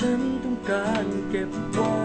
ฉันต้องการเก็บไว้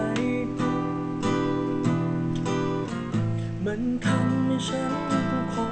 มันทำให้ฉันต้องขอ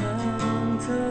ห่างเธอ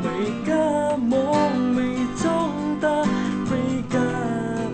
ไม่กล้ามองไม่จ้องตา ไม่กล้า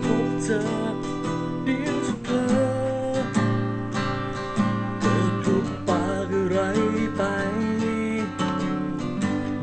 พบเธอ เดี๋ยวจะเพลอเกิดรูปปากอะไรไป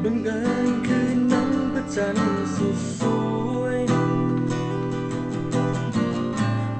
บังเอิญคืนนั้นพระจันทร์สุด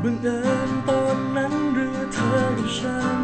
บังเอิญตอนนั้นเรือเธอกับฉัน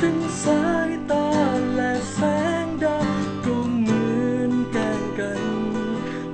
ถึงสายตาและแสงดาวก็เหมือนแกล้งกัน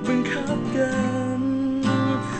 บังคับกัน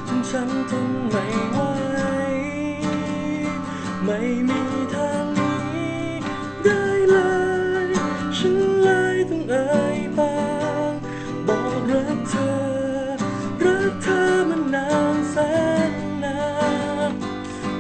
จนฉันทนไม่ไหวไม่มี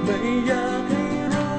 ไม่อยากให้รู้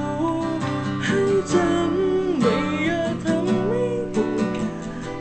ให้จำไม่อยากทำให้ต้อง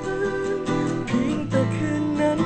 การเพียงแต่คืนนั้น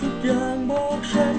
ทุกอย่างบอกฉัน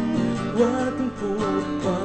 ว่าต้องพูดความ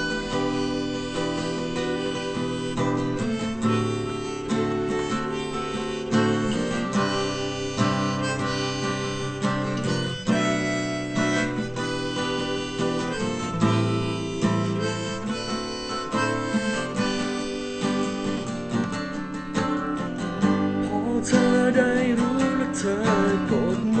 ได้รู้แล้วเธอโกรธไหม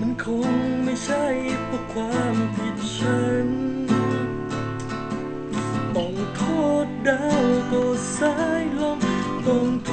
มันคงไม่ใช่เพราะความผิดฉัน ต้องโทษดาวก็สายลม ต้องโท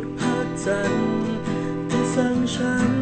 ษพระจันทร์ที่สั่งฉัน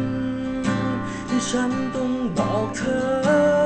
ที่ฉันต้องบอกเธอ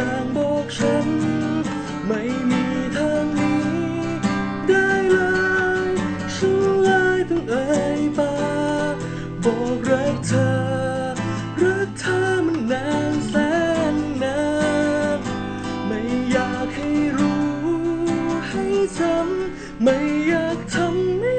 อย่างบอกฉัน ไม่มีทางนี้ ได้เลยฉันเลยต้องเอ่ยปากบอกรักเธอ รักเธอมันนานแสนนานไม่อยากให้รู้ให้จำไม่อยากทำให้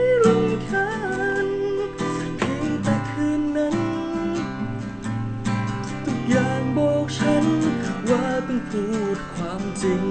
พูดความจริง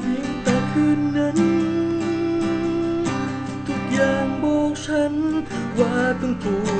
เพียงแต่คืนนั้น ทุกอย่างบอกฉันว่าต้องพูด